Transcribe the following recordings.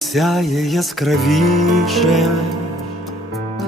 Сяє яскравіше,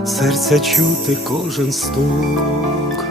серця чути кожен стук.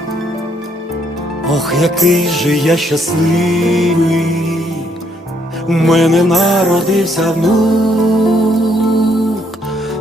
Ох, який же я щасливий, у мене народився внук,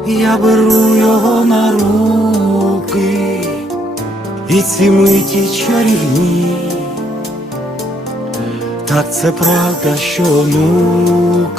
я беру його на руки, і ці миті чарівні. Так це правда, що онуки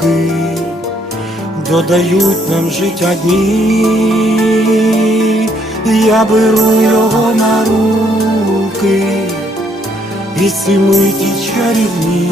додають нам життя дні, я беру його на руки, і ці миті чарівні.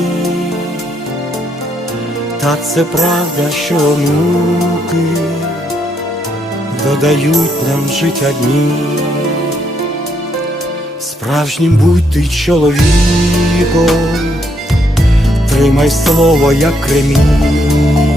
Так це правда, що онуки додають нам життя дні. Справжнім будь ти чоловіком, тримай слово, як кремінь,